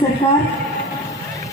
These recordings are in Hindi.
सरकार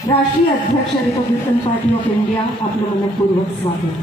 राष्ट्रीय अध्यक्ष रिपब्लिकन पार्टी ऑफ इंडिया आपलं मनपूर्वक स्वागत.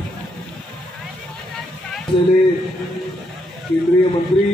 केंद्रीय मंत्री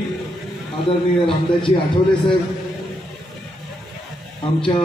आदरणीय रामदासजी आठवले साहेब आमच्या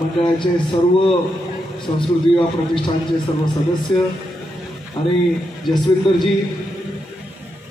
मंडळाचे सर्व संस्कृती विवाह प्रतिष्ठानचे सर्व सदस्य आणि जसविंदरजी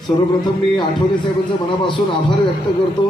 सर्वप्रथम मी आठवले साहेबांचं मनापासून आभार व्यक्त करतो.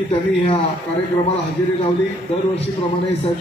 की त्यांनी ह्या कार्यक्रमाला हजेरी लावली. दरवर्षीप्रमाणे साहेब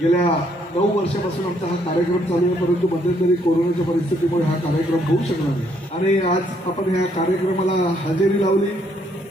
गेल्या नऊ वर्षापासून आमचा हा कार्यक्रम चालू आहे परंतु मध्यंतरी कोरोनाच्या परिस्थितीमुळे हा कार्यक्रम होऊ शकला नाही. आणि आज आपण ह्या कार्यक्रमाला हजेरी लावली.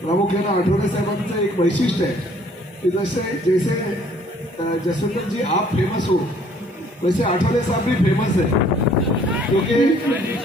प्रामुख्यानं आठवले साहेबांचं एक वैशिष्ट्य आहे की जसे जैसे जसवंतजी जी आप फेमस हो वैसे आठवले साहब भी फेमस है क्योंकि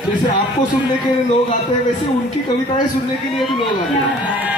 जैसे आपको सुनने के लिए लोग आते हैं वैसे उनकी कविताएं सुनने के लिए भी लोग आते हैं.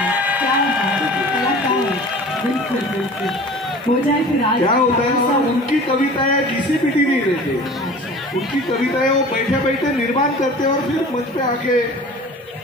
बिल्कुल बिल्कुल हो जाए फिर आज क्या होता है? उनकी कविताएँ घिसी नहीं रहती उनकी कविताएँ वो बैठे बैठे निर्माण करते हैं और फिर मंच पे आके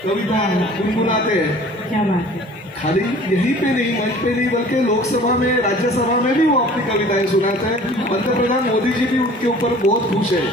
कविता गुनगुनाते हैं। क्या बात है? खाली यहीं पे नहीं मंच पे नहीं बल्कि लोकसभा में राज्यसभा में भी वो अपनी कविताएँ सुनाते हैं। पंतप्रधान मोदी जी भी उनके ऊपर बहुत खुश है।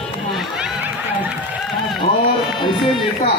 और ऐसे नेता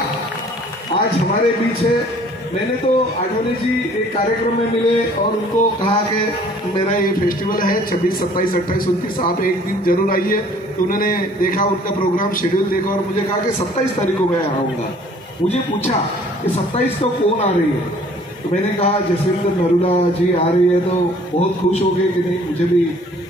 आज हमारे बीच है मैंने तो आठवले जी एक कार्यक्रम में मिले और उनको कहा कि मेरा ये फेस्टिवल है 26 27 28 उनतीस, आप एक दिन ज़रूर आइए। तो उन्होंने देखा, उनका प्रोग्राम शेड्यूल देखा और मुझे कहा कि 27 तारीख को मैं आऊँगा मुझे पूछा कि 27 को कौन आ रही है? तो मैंने कहा, जसविंदर नरूला जी आ रही है तो बहुत खुश हो गए कि नहीं, मुझे भी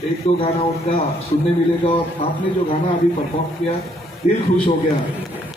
एक दो गाना उनका सुनने मिलेगा और आपने जो गाना अभी परफॉर्म किया, दिल खुश हो गया,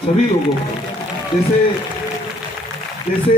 सभी लोगों का। जैसे जैसे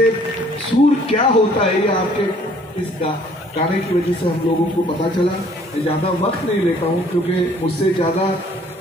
सुर क्या होता है ये आपके इस गा, गाने की वजह से हम लोगों को पता चला। मैं ज़्यादा वक्त नहीं लेता हूँ क्योंकि मुझसे ज़्यादा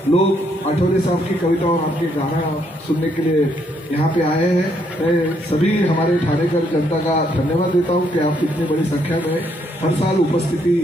लोग आठवले साहब की कविता और आपके गाना सुनने के लिए यहाँ पे आए हैं। मैं सभी हमारे ठाणेकर जनता का धन्यवाद देता हूँ कि आप इतनी बड़ी संख्या में हर साल उपस्थिति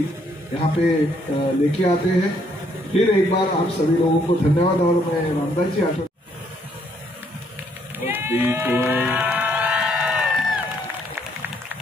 यहाँ पे लेके आते हैं। फिर एक बार आप सभी लोगों को धन्यवाद और मैं रामदास जी को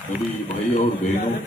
सभी भाई और बहनों,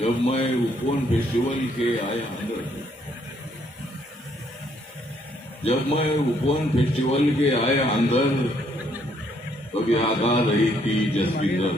जब मैं उपवन फेस्टिवल के आया अंदर जब मैं उपवन फेस्टिवल के आया अंदर तब यहाँ गा रही थी जसविंदर।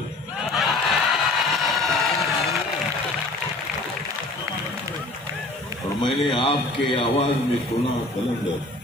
और मैंने आपके आवाज़ में सुना कलंदर।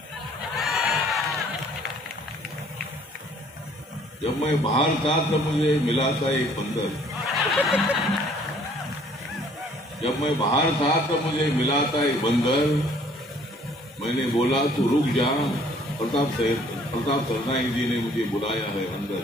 जब मैं बाहर था, तब मुझे मिला था एक बंदर। जब मैं बाहर था, तब मुझे मिला था एक बंदर। मैंने बोला, तू रुक जा। प्रताप प्रताप सरनाईक जी ने मुझे बुलाया है अंदर।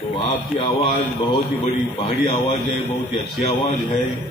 तो आपकी आवाज़ बहुत ही बड़ी, पहाड़ी आवाज़ है, बहुत ही अच्छी आवाज़ है।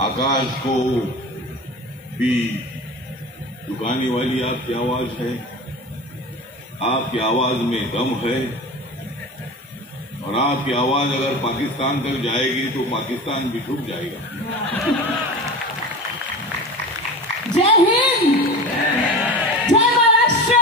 आकाश को भी झुकाने वाली आपकी आवाज़ है। आपकी आवाज़ में दम है। और आपकी आवाज़ अगर पाकिस्तान तक जाएगी तो पाकिस्तान भी झुक जाएगा। जय हिंद। जय महाराष्ट्र।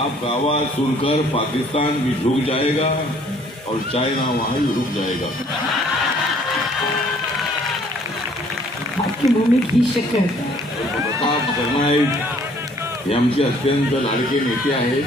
आपका आवाज़ सुनकर पाकिस्तान भी झुक जाएगा और चाइना वहाँ भी रुक जाएगा। की मुंह ही शक्य प्रताप सरनाईक हे आमचे अत्यंत लाडके नेते आहेत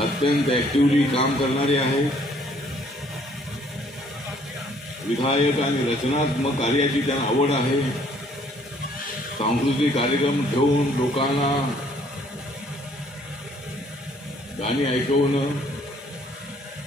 अत्यंत ऍक्टिव्हली काम करणारे आहेत विधायक आणि रचनात्मक कार्याची त्यांना आवड आहे. सांस्कृतिक कार्यक्रम ठेवून लोकांना गाणी ऐकवणं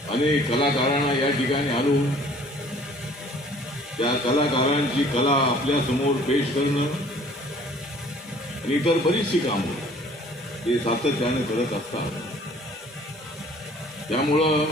अनेक कलाकारांना या ठिकाणी आणून त्या कलाकारांची कला आपल्यासमोर पेश करणं आणि इतर बरीचशी कामं ते सातत्याने करत असतात. त्यामुळं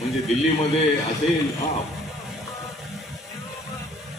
म्हणजे दिल्लीमध्ये असेल आप.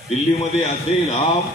दिल्लीमध्ये असेल आप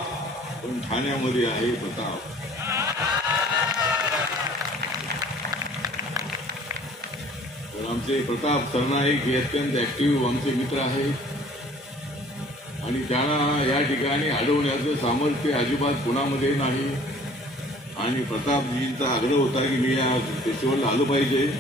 पण ठाण्यामध्ये आहे प्रताप. तर आमचे प्रताप सरनाईक हे अत्यंत ऍक्टिव्ह आमचे मित्र आहेत. आणि त्यांना या ठिकाणी अडवण्याचं सामर्थ्य अजिबात कुणामध्ये नाही. आणि प्रतापजींचा आग्रह होता की मी या फेस्टिवलला आलो पाहिजे.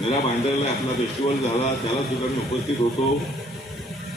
मेरा भांडरला आपला फेस्टिवल झाला त्याला सुद्धा मी उपस्थित होतो.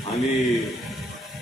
आणि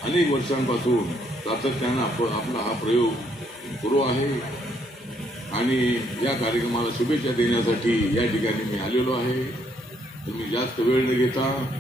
अनेक वर्षांपासून सातत्यानं आप आपला हा प्रयोग सुरू आहे. आणि या कार्यक्रमाला शुभेच्छा देण्यासाठी या ठिकाणी मी आलेलो आहे. तुम्ही जास्त वेळ न घेता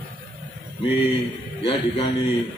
मी या ठिकाणी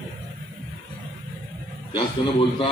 जास्त बोलता.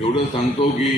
एवढं सांगतो की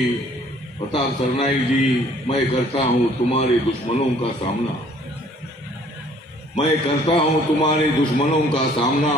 प्रताप सरनाईक जी मैं करता हूँ तुम्हारे दुश्मनों का सामना. मैं करता हूँ तुम्हारे दुश्मनों का सामना.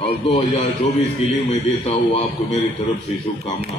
और 2024 के लिए मैं देता हूँ आपको मेरी तरफ़ से शुभकामना.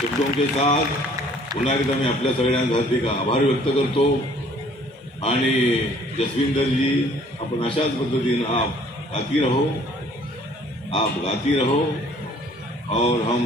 शब्दों के साथ पुन्हा एकदा मी आपल्या सगळ्यांसाठी आभार व्यक्त करतो. जसविंदर जी आपण अशाच पद्धतीने आप गाती रहो. आप गाती रहो और हम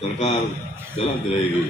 सरकार चलाती रहेगी।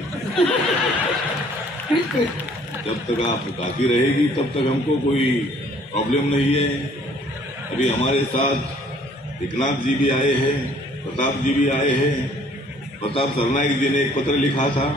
जब तक आप गाती रहेगी, तब तक हमको कोई प्रॉब्लम नहीं है। अभी हमारे साथ एकनाथ जी भी आए हैं, प्रताप जी भी आए हैं। प्रताप सरनाइक जी ने एक पत्र लिखा था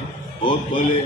बहुत पहले।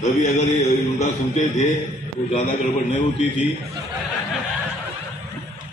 तभी अगर ये उनका सुनते थे तो ज़्यादा गड़बड़ नहीं होती थी।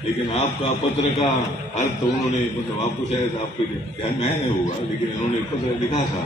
लेकिन आपका पत्र का अर्थ उन्होंने मतलब आपको शायद आपके ध्यान में नहीं होगा, लेकिन इन्होंने एक पत्र लिखा था।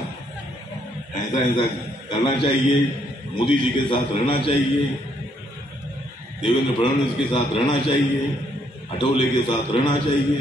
ऐसा ऐसा करना चाहिए, मोदी जी के साथ रहना चाहिए, देवेंद्र फडणवीस के साथ रहना चाहिए अटोले के साथ रहना चाहिए।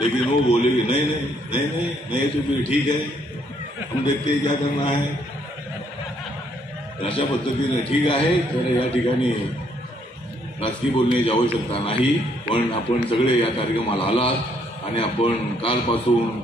लेकिन वो बोले कि नहीं नहीं नहीं नहीं नहीं तो फिर ठीक है। हम देखते हैं क्या करना है। अशा पद्धतीने ठीक आहे तर या ठिकाणी राजकीय बोलण्याची आवश्यकता नाही पण आपण सगळे या कार्यक्रमाला आलात आणि आपण कालपासून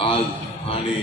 आज आणि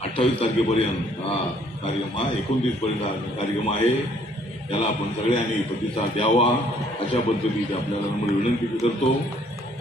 अठ्ठावीस तारखेपर्यंत हा कार्यक्रम हा एकोणतीसपर्यंत हा कार्यक्रम आहे. त्याला आपण सगळ्यांनी प्रतिसाद द्यावा अशा पद्धतीची आपल्याला नम्र विनंती करतो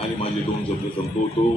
आणि माझे दोन शब्द संपवतो.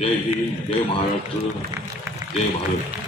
जय हिंद जय महाराष्ट्र जय भारत.